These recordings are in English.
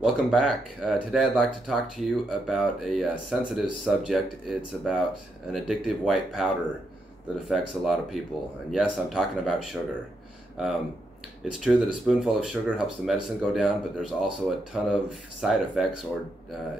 Welcome back. Uh, today I'd like to talk to you about a uh, sensitive subject. It's about an addictive white powder that affects a lot of people. And yes, I'm talking about sugar. Um, it's true that a spoonful of sugar helps the medicine go down, but there's also a ton of side effects or uh,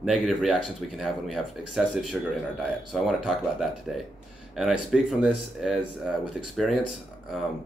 negative reactions we can have when we have excessive sugar in our diet. So I want to talk about that today. And I speak from this as uh, with experience. Um,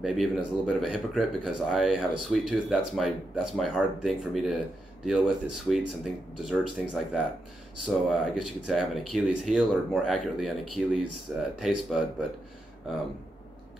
maybe even as a little bit of a hypocrite because I have a sweet tooth. That's my that's my hard thing for me to deal with is sweets and things, desserts, things like that. So uh, I guess you could say I have an Achilles heel, or more accurately, an Achilles uh, taste bud. But um,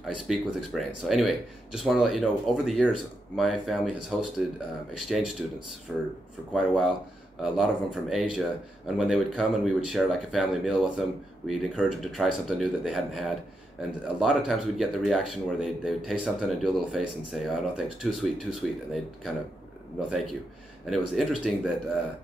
I speak with experience. So anyway, just want to let you know. Over the years, my family has hosted um, exchange students for for quite a while. A lot of them from Asia, and when they would come and we would share like a family meal with them, we'd encourage them to try something new that they hadn't had and a lot of times we'd get the reaction where they, they would taste something and do a little face and say, oh, no thanks, too sweet, too sweet. And they'd kind of, no thank you. And it was interesting that uh,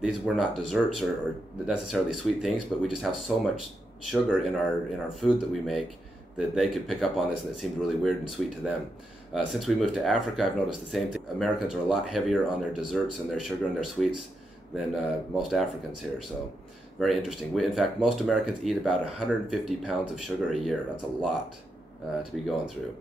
these were not desserts or, or, necessarily sweet things, but we just have so much sugar in our, in our food that we make that they could pick up on this and it seemed really weird and sweet to them. Uh, since we moved to Africa, I've noticed the same thing. Americans are a lot heavier on their desserts and their sugar and their sweets than uh, most Africans here. So very interesting. We, in fact, most Americans eat about 150 pounds of sugar a year. That's a lot uh, to be going through.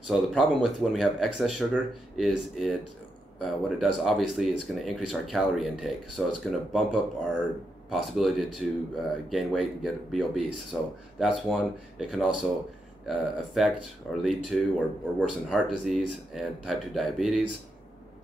So the problem with when we have excess sugar is it, uh, what it does obviously is going to increase our calorie intake. So it's going to bump up our possibility to uh, gain weight and get be obese. So that's one. It can also uh, affect or lead to or, or worsen heart disease and type 2 diabetes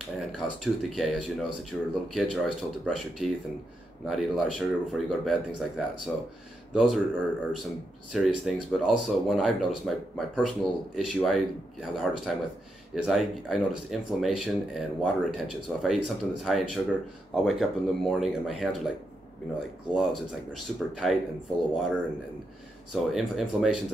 and cause tooth decay. As you know, since you were little kids, you're always told to brush your teeth and not eat a lot of sugar before you go to bed, things like that. So those are, are, are, some serious things. But also one I've noticed, my, my personal issue I have the hardest time with is I, I noticed inflammation and water retention. So if I eat something that's high in sugar, I'll wake up in the morning and my hands are like, you know, like gloves. It's like they're super tight and full of water. And, and so inf- inflammation is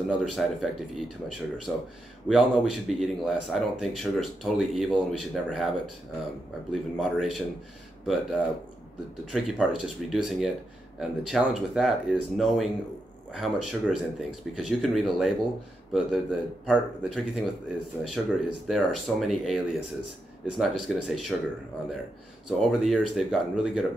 another side effect if you eat too much sugar. So we all know we should be eating less. I don't think sugar is totally evil and we should never have it. Um, I believe in moderation. But uh, the, the tricky part is just reducing it. And the challenge with that is knowing how much sugar is in things because you can read a label, but the, the part the tricky thing with is uh, sugar is there are so many aliases. It's not just going to say sugar on there. So over the years, they've gotten really good at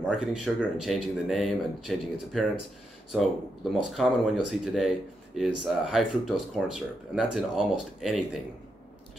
marketing sugar and changing the name and changing its appearance. So the most common one you'll see today is uh, high fructose corn syrup, and that's in almost anything.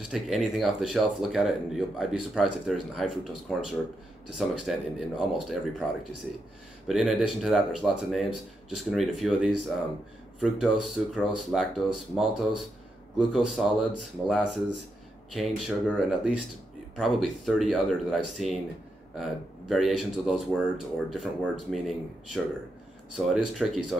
Just take anything off the shelf, look at it, and I'd be surprised if there isn't high fructose corn syrup to some extent in, in almost every product you see. But in addition to that, there's lots of names. Just going to read a few of these. Um, fructose, sucrose, lactose, maltose, glucose solids, molasses, cane sugar, and at least probably 30 other that I've seen uh, variations of those words or different words meaning sugar. So it is tricky. So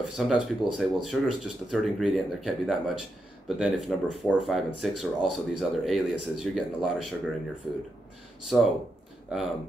if sometimes people will say, well, sugar is just the third ingredient, there can't be that much. But then if number four, five, and six are also these other aliases, you're getting a lot of sugar in your food. So um,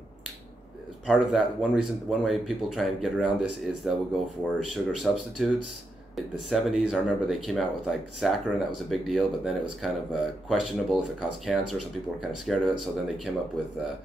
part of that, one reason, one way people try and get around this is they will go for sugar substitutes. In the 70s, I remember they came out with like saccharin, that was a big deal, but then it was kind of uh, questionable if it caused cancer. Some people were kind of scared of it, so then they came up with, uh,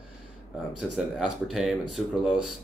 um, since then, aspartame and sucralose.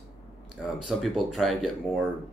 Um, some people try and get more,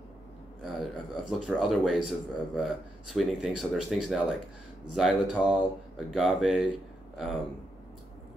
uh, I've, looked for other ways of, of uh, sweetening things. So there's things now like xylitol, agave, um,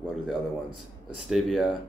what are the other ones? Stevia,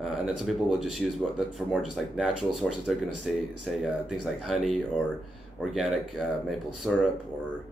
uh, and then some people will just use what for more just like natural sources. They're going to say say uh, things like honey or organic uh, maple syrup or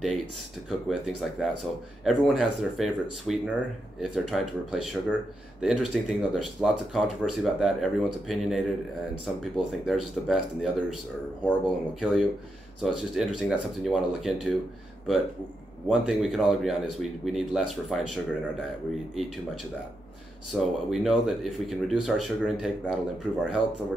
dates to cook with, things like that. So everyone has their favorite sweetener if they're trying to replace sugar. The interesting thing though, there's lots of controversy about that. Everyone's opinionated, and some people think theirs is the best, and the others are horrible and will kill you. So it's just interesting. That's something you want to look into. But one thing we can all agree on is we, we need less refined sugar in our diet. We eat too much of that. So uh, we know that if we can reduce our sugar intake, that'll improve our health over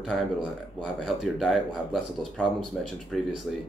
time. It'll we'll have a healthier diet. We'll have less of those problems mentioned previously,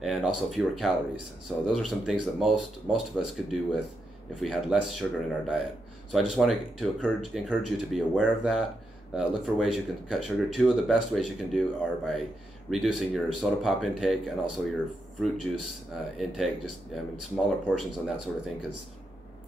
and also fewer calories. So those are some things that most most of us could do with if we had less sugar in our diet. So I just wanted to encourage encourage you to be aware of that. Uh, look for ways you can cut sugar. Two of the best ways you can do are by reducing your soda pop intake and also your fruit juice uh, intake. Just I mean smaller portions on that sort of thing because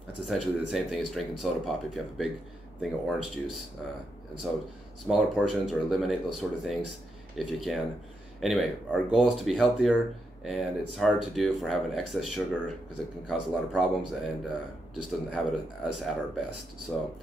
that's essentially the same thing as drinking soda pop if you have a big thing of orange juice. Uh, and so smaller portions or eliminate those sort of things if you can. Anyway, our goal is to be healthier and it's hard to do for having excess sugar because it can cause a lot of problems and uh, just doesn't have it us at our best. So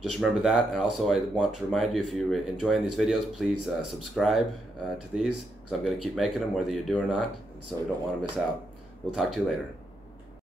just remember that. And also, I want to remind you if you're enjoying these videos, please uh, subscribe uh, to these because I'm going to keep making them whether you do or not. And so you don't want to miss out. We'll talk to you later.